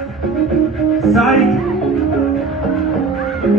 Side.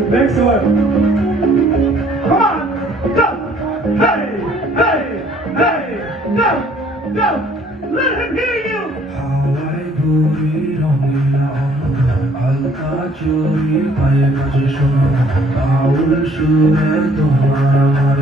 Next one. Come on. Go. Hey, hey, hey. Go, go. Let him hear you. হালকা চুরি পায়ে বাজে শোনো বাউল সুরে তোমার আমার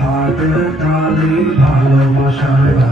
হাতে তালি ভালোবাসার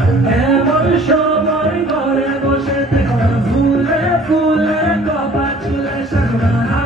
Bye.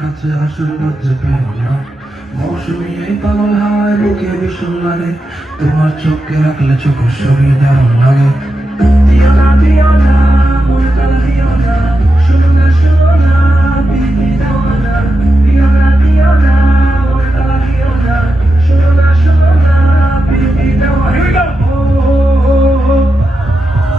কাছে আসল লজ্জা পেও মৌসুমি এই পাগল হাওয়ায় বুকে ভীষণ লাগে। তোমার চোখকে রাখলে চোখ শরীর দারুণ লাগে।